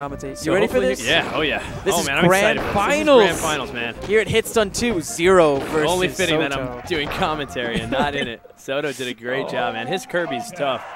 commentate. So you ready for this? Yeah. Oh yeah. This oh is man, I'm grand excited. for this. This is finals. grand finals, man. Here at Hitstun 2, Zero versus Only fitting that I'm doing commentary and not in it. Soto did a great job, man. His Kirby's tough.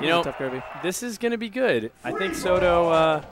You know, tough Kirby. this is going to be good. I think Soto uh,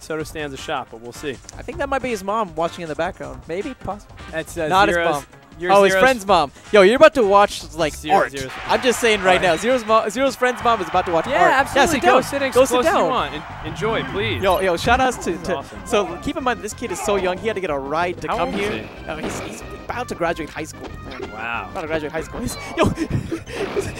Soto stands a shot, but we'll see. I think that might be his mom watching in the background. Maybe, possibly. That's uh, Not his mom. Your Oh, his friend's mom. Yo, you're about to watch like Zero- art. Zero's- I'm just saying right Art. now. Zero's mom, Zero's friend's mom is about to watch Yeah, art. absolutely. Yeah, sit Go down. sit as Go sit as you down. want. En- enjoy, please. Yo, yo, shout outs to, to awesome. so keep in mind this kid is so young he had to get a ride to How come here. Oh, he's, he's about to graduate high school. Wow. About to graduate high school. He's, yo,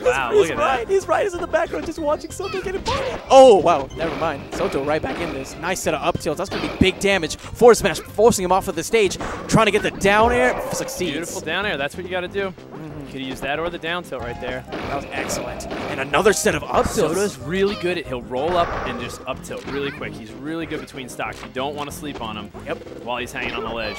Wow, his look at that. His ride is in the background just watching Soto get it bodied. Oh, wow. Never mind. Soto right back in this. Nice set of up tilts. That's going to be big damage. Force smash, forcing him off of the stage. Trying to get the down air. Succeeds. Beautiful down air. That's what you got to do. Mm-hmm. Could use that or the down tilt right there. That was excellent. And another set of up tilts. Soto's really good at he'll roll up and just up tilt really quick. He's really good between stocks. You don't want to sleep on him Yep. while he's hanging on the ledge.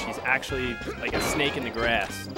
He's actually like a snake in the grass.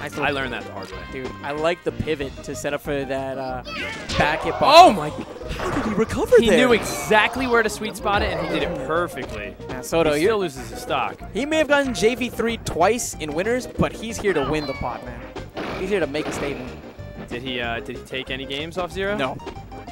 Nice I learned that the hard way. Dude, I like the pivot to set up for that uh, back hip. Oh my! How did he recover He there? knew exactly where to sweet spot it, and he did it perfectly. Soto, he you still loses his stock. he may have gotten JV3 twice in winners, but he's here to win the pot, man. He's here to make a statement. Did he? Uh, did he take any games off zero? No,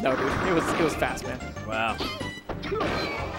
no, dude, it was it was fast, man. Wow.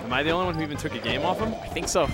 Am I the only one who even took a game off him? I think so.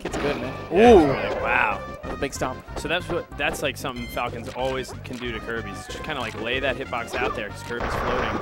Kid's good, man. Yeah, Ooh, really- wow. A big stomp. So that's what that's like something Falcons always can do to Kirby's. Just kind of like lay that hitbox out there because Kirby's floating.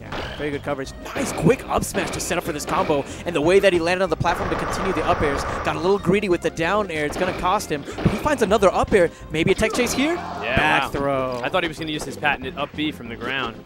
Yeah, very good coverage. Nice quick up smash to set up for this combo, and the way that he landed on the platform to continue the up airs. Got a little greedy with the down air. It's gonna cost him. But he finds another up air. Maybe a tech chase here. Yeah, Back wow. throw. I thought he was going to use his patented up B from the ground.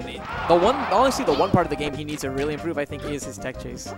Man. the- one, honestly, the one part of the game he needs to really improve, I think, is his tech chase.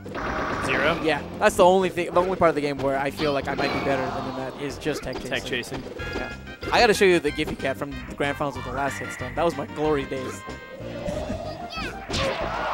Zero. Yeah, that's the only thing, the only part of the game where I feel like I might be better than in that is just tech chasing. Tech chasing. Yeah. I got to show you the Giphy Cat from the grand finals with the last hit stun. That was my glory days.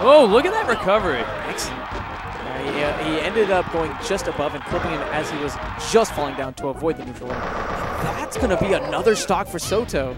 Oh, look at that recovery. Excellent. Yeah, he, uh, he ended up going just above and clipping him as he was just falling down to avoid the neutral. That's going to be another stock for Soto.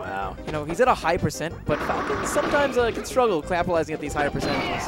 Wow. You know, he's at a high percent, but Falcons sometimes uh, can struggle capitalizing at these higher percentages.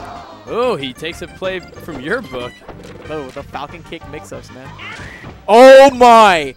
Oh, he takes a play from your book. Oh, the Falcon kick mix-ups, man. Oh my!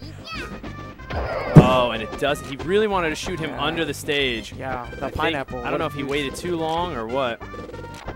Oh, and it does. He really wanted to shoot him Yeah. under the stage. Yeah, the I think- pineapple. I don't know if he waited too long or what.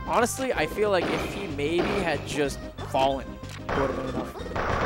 Honestly, I feel like if he maybe had just fallen, it would have been enough.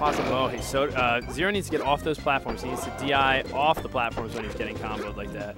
Oh, he's so uh, Zero needs to get off those platforms. He needs to DI off the platforms when he's getting comboed like that.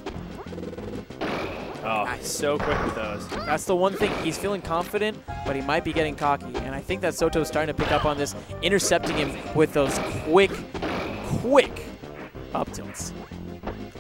Oh, Nice. so quick with those. That's the one thing. He's feeling confident, but he might be getting cocky. And I think that Soto's starting to pick up on this, intercepting him with those quick, quick up tilts.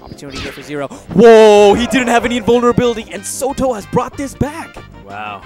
Opportunity here for Zero. Whoa, he didn't have any invulnerability, and Soto has brought this back. Wow.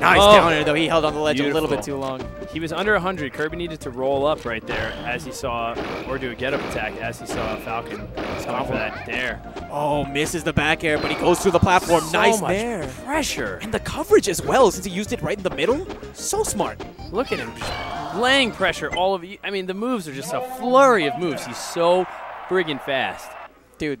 Nice Oh. down air, though. He held on the ledge a little bit too long. He was under 100. Kirby needed to roll up right there as he saw, or do a get-up attack as he saw Falcon coming for that dair. Oh, misses the back air, but he goes through the platform. So nice much there. pressure. And the coverage as well, since he used it right in the middle. So smart. Look at him just laying pressure all of you. I mean, the moves are just a flurry of moves. He's so friggin' fast. Dude,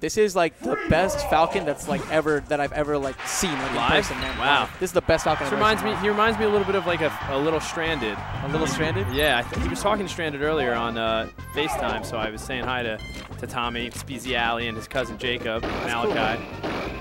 this is like the best Falcon that's like ever that I've ever like seen like in Live? person, man. Wow. This is the best Falcon. This I've reminds ever me. He reminds me a little bit of like a, a little stranded. A little stranded. Yeah, I th- he was talking to Stranded earlier on uh, FaceTime, so I was saying hi to, to Tommy, Speziali, and his cousin Jacob, Malachi.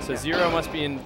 So Zero must be in,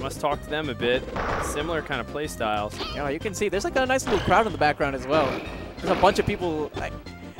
must talk to them a bit. Similar kind of play styles. You know, you can see there's like a nice little crowd in the background as well. There's a bunch of people. Like,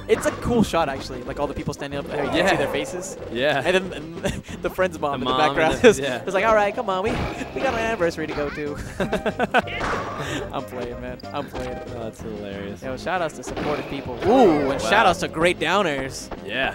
it's a cool shot actually. Like all the people standing up there, you can see their faces. Yeah. And then and the friend's mom The in the background the- is yeah. is like, all right, come on, we we got an anniversary to go to. I'm playing, man. I'm playing. Oh, that's hilarious. Yo, shout outs to supportive people. Ooh, and shout outs to great downers. Yeah.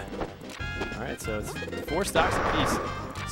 All right, so it's four stocks apiece.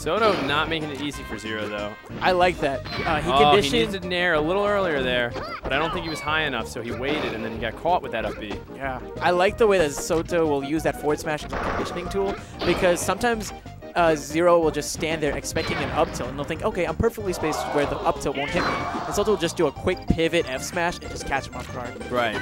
Soto not making it easy for Zero though. I like that. Uh, he oh, he conditioned. needed an air a little earlier there, but I don't think he was high enough, so he waited and then he got caught with that up B. Yeah, I like the way that Soto will use that forward smash as a conditioning tool because sometimes uh, Zero will just stand there expecting an up tilt and they'll think, okay, I'm perfectly spaced where the up tilt won't hit me. And Soto will just do a quick pivot F smash and just catch him off guard. Right.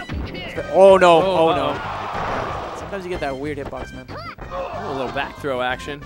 Oh no, Oh, oh, uh-oh. no. Sometimes you get that weird hitbox, man. A little back throw action.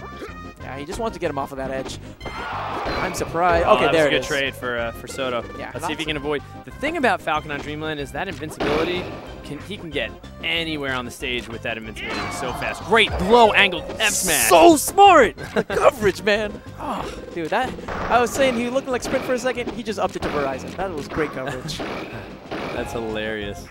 Yeah, he just wants to get him off of that edge. I'm surprised. Okay, oh, that there was a good trade for uh, for Soto. Yeah, Let's see if he can avoid. The thing about Falcon on Dreamland is that invincibility. Can he can get anywhere on the stage with that invincibility so fast. Great low angled F smash. So smart! The coverage, man. Oh, dude, that I was saying he looked like Sprint for a second. He just upped it to Verizon. That was great coverage. That's hilarious.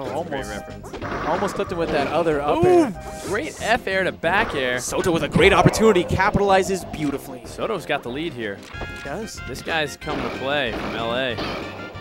Oh, almost, reference. almost clipped him with that other up Ooh, air. great F air to back air. Soto with a great opportunity, capitalizes beautifully. Soto's got the lead here. He does. This guy's coming to play from LA.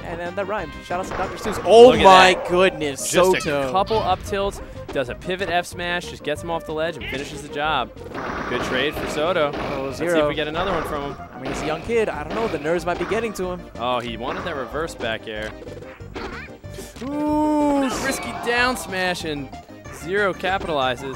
And, and that rhymed. Shout out to Dr. Seuss. Oh my that. goodness, Just Soto. a couple up tilts, does a pivot F smash, just gets him off the ledge and finishes the job. Good trade for Soto. Oh, Let's see if we get another one from him. I mean, he's a young kid. I don't know. The nerves might be getting to him. Oh, he wanted that reverse back air. Ooh, risky down smash and Zero capitalizes.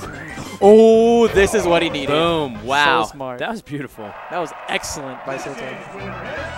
Oh, this is what he needed. Boom. Wow. smart. That was beautiful. That was excellent by Soto.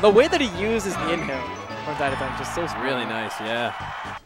The way that he uses the inhale from that to time, just so smart. Really nice, yeah.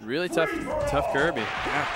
Really tough, tough Kirby. Yeah.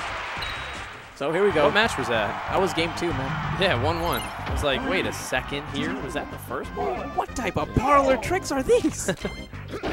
So here we go. What match was that? That was game two, man. Yeah, 1-1. I was like, wait a second here? Was that the first one? What type of parlor tricks are these?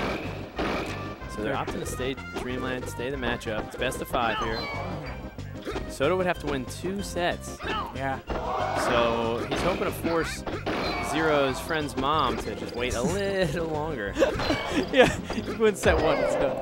So they're opting to stay Dreamland, stay the matchup. It's best of five here. Soto would have to win two sets. yeah. So he's hoping to force Zero's friend's mom to just wait a little longer. Yeah. He wins set one. It's done.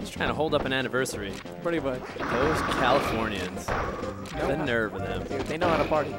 He's trying to hold up an anniversary. Pretty much. Those Californians. No, The nerve of them. Dude, they know how to party.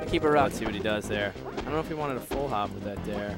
They keep it rough. Let's see what he does there. I don't know if he wanted a full hop with that dair.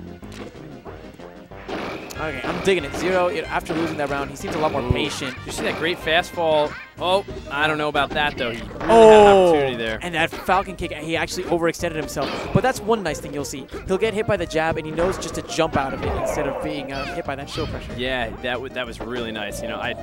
Okay, I'm digging it. Zero, after losing that round, he seems a lot more Ooh. patient. You see that great fastball? Oh, I don't know about that though. He really had an Oh, opportunity there. and that Falcon kick, he actually overextended himself. But that's one nice thing you'll see. He'll get hit by the jab, and he knows just to jump out of it instead of being uh, hit by that show pressure. Yeah, that that was really nice. You know, I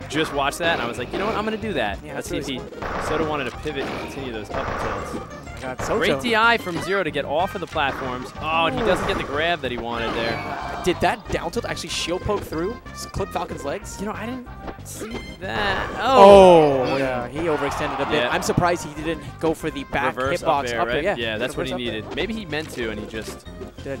just watched that and I was like, you know what, I'm gonna do that. Yeah, Let's that's see if really he Soto wanted to pivot and continue those up tilts. Oh my God, Soto. Great DI from Zero to get off of the platforms. Oh, and he doesn't get the grab that he wanted there. Did that down tilt actually shield poke through? Clip Falcon's legs? You know, I didn't see that. Oh. oh, Oh, yeah, he overextended a bit. Yeah. I'm surprised he didn't go for the back reverse hitbox up air, up right? Yeah, yeah, that's what he reverse up air. needed. Maybe he meant to, and he just. Did it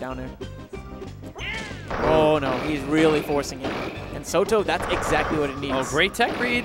down there. Oh no, he's really forcing it. And Soto, that's exactly what it needs. Oh, great tech read.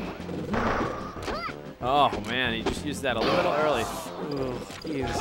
Oh man, he just used that a little early. Ooh, he is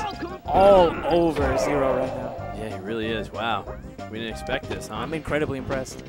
all over Zero right now. Yeah, he really is. Wow, we didn't expect this, huh? I'm incredibly impressed.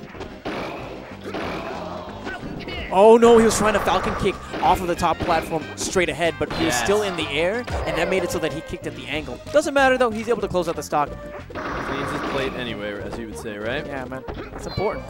Oh no, he was trying to Falcon kick off of the top platform straight ahead, but he was still in the air, and that made it so that he kicked at the angle. Doesn't matter though, he's able to close out the stock. Cleans his plate anyway, as you would say, right? Yeah, man, it's important.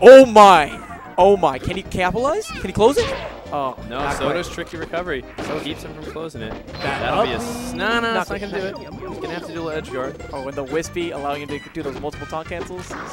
Oh my! Oh my, can he capitalize? Can he close it? Oh, No, Soto's quite. tricky recovery. So keeps him from closing it. That That'll be a up no, no, it's not not gonna do it. He's gonna have to do a little edge guard. Oh, and the Whispy allowing him to do those multiple taunt cancels. Smart.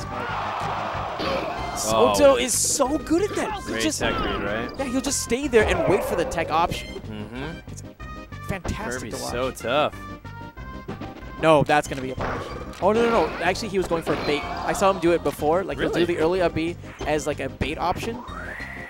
Oh. Soto is so good at that. Great just, tech read, right? yeah, he'll just stay there and wait for the tech option. Mm-hmm. It's fantastic Kirby's to watch. so tough. no, that's gonna be a punish. Oh no, no, no! Actually, he was going for a bait. I saw him do it before. Like he'll do the early up B as like a bait option.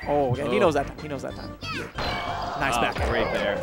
Oh, yeah, he Oh. knows that. time. He knows that time. Nice Oh, back. Great there.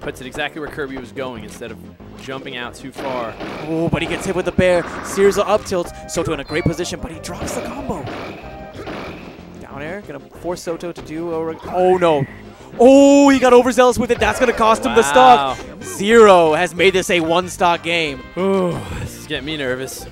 Puts it exactly where Kirby was going instead of jumping out too far. Oh, but he gets hit with the bair. Series of up tilts. Soto in a great position, but he drops the combo. Down air, gonna force Soto to do a. Oh no. Oh, he got overzealous with it. That's gonna cost him the stock. Zero has made this a one-stock game. Ooh, this is getting me nervous.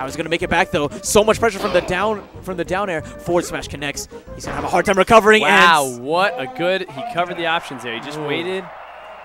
How he's gonna make it back though? So much pressure from the down from the down air. Forward smash connects. He's gonna have a hard time recovering. Wow, And what a good. He covered the options there. He just Ooh. waited,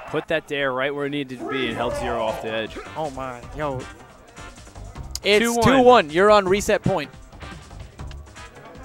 put that dair right where it needed to be, and held zero off the edge. oh my, yo. It's 2-1. 2-1. You're on reset point.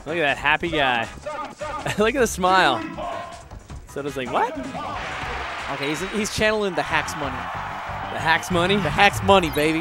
Look at that happy guy. Look at the smile. Soto's like, what? Okay, he's, he's channeling the hacks money. The hacks money? The hacks money, baby.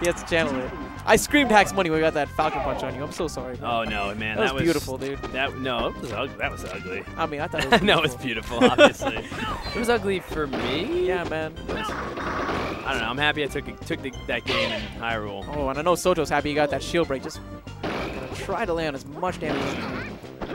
He has to channel it. I screamed hacks money when we got that Falcon punch on you. I'm so sorry. bro. Oh no, man, that, that, was beautiful, dude. That no, it was ugly. That was ugly. I mean, I thought it was no, beautiful. it's beautiful, obviously. it was ugly for me. Yeah, man. I don't know. I'm happy I took took the, that game in Hyrule. Oh, and I know Soto's happy he got that shield break. Just gonna try to land as much damage as he can.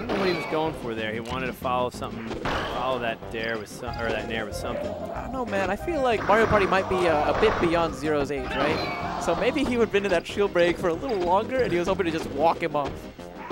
Know what he was going for there. He wanted to follow something, follow that dair with some, or that nair with something. I don't know, man. I feel like Mario Party might be uh, a bit beyond Zero's age, right? So maybe he would have been in that shield break for a little longer, and he was hoping to just walk him off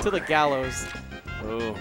to the gallows. Oh,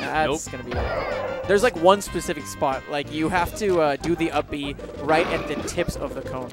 That's gonna be it. There's like one specific spot. Like you have to uh, do the up B right at the tips of the cone.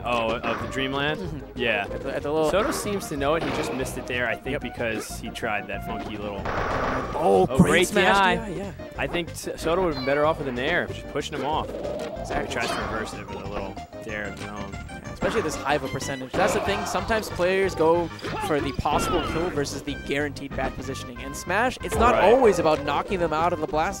Oh, of the Dreamland. Mhm. Yeah. At the, at the little. Soto seems to know it. He just missed it there. I think because he tried that funky little. oh, Oh, great! DI. DI, Yeah, I think Soto would have been better off with an air, just pushing him off. He tries to reverse it with a little dair of his own. Especially this high of a percentage. That's the thing. Sometimes players go for the possible kill versus the guaranteed bad positioning. And Smash, it's not Right. always about knocking them out of the blast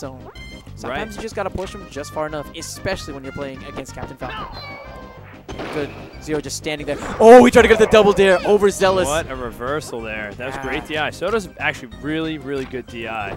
zone. Sometimes Right. you just gotta push them just far enough, especially when you're playing against Captain Falcon. Good. Zero just standing there. Oh, he tried to get the double dair. Overzealous. What a reversal there. That was great DI. Soto's actually really, really good DI.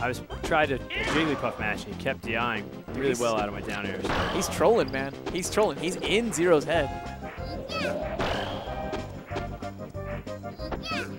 I was tried to Jigglypuff match and he kept DIing really well out of my down airs. He's trolling, man. He's trolling. He's in Zero's head.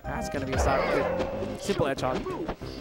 That's gonna be a solid, Good. Simple edge hog.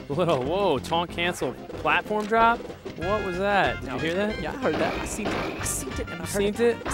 Little, whoa, taunt cancel platform drop? What was that? Did No. you hear that? Yeah, I heard that. I seen it. I seen it and I heard Seen it. it?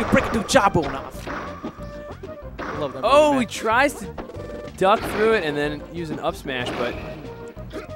You break a new jawbone off. I love that. Oh, he tries to duck through it and then use an up smash, but man.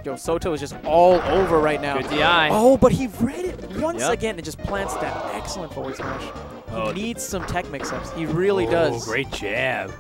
Yo, Soto is just all over right now. good DI. Oh, but he read it once Yep. again and just plants that excellent forward smash. Oh, he needs some tech mix-ups. He really Oh, does. great jab.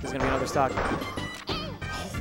There's gonna be another stock. Oh,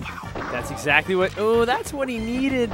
wow. That's exactly what. Oh, that's what he needed.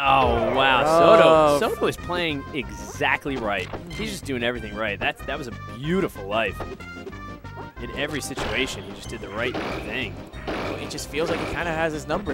Oh wow, Rough. Soto. Soto is playing exactly right. He's just doing everything right. That's that was a beautiful life. In every situation, he just did the right thing. It just feels like he kind of has his number.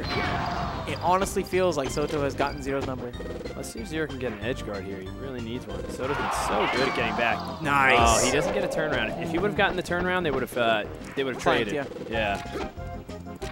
It honestly feels like Soto has gotten Zero's number. Let's see if Zero can get an edge guard here. He really needs one. Soto's been so good at getting back. Nice. Oh, he doesn't get a turnaround. If he would have gotten the turnaround, they would have uh, they would have traded. Yeah.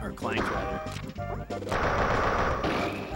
Or clanked rather.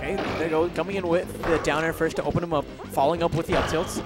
Okay, there go. Coming in with the down air first to open him up, following up with the up tilts.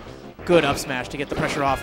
Good up smash to get the pressure off.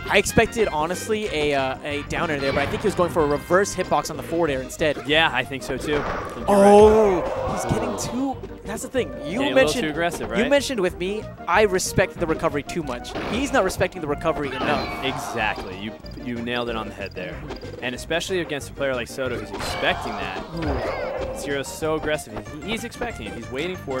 I expected, honestly, a, uh, a down air there, but I think he was going for a reverse hitbox on the forward air instead. Yeah, I think so too. Think you're right. He's getting too. That's the thing. You Getting mentioned too aggressive, You mentioned with me, I respect the recovery too much. He's not respecting the recovery enough. Exactly. You you nailed it on the head there. And especially against a player like Soto who's expecting that. Zero's so aggressive. He- He's expecting it. He's waiting for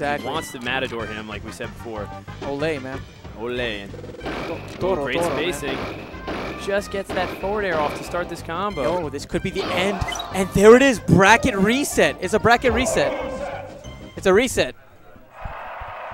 it. He wants to matador him, like we said before. Olay, man. Ole. Toro, great Toro, man. spacing. Just gets that forward air off to start this combo. Oh, this could be the end. And there it is, bracket reset. It's a bracket reset. It's a reset.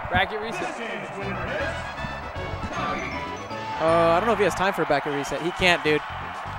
Bracket reset. Uh, I don't know if he has time for a bracket reset. He can't, dude.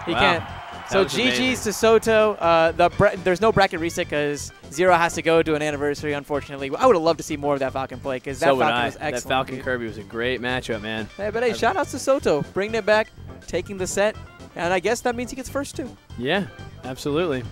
He Wow. can't. That So GG's amazing. to Soto. Uh, the there's no bracket reset because Zero has to go to an anniversary, unfortunately. I would have loved to see more of that Falcon play because that So Falcon was excellent. That Falcon dude. Kirby was a great matchup, man. Hey, but hey, shout outs to Soto. Bringing it back, taking the set. And I guess that means he gets first, too. Yeah, absolutely.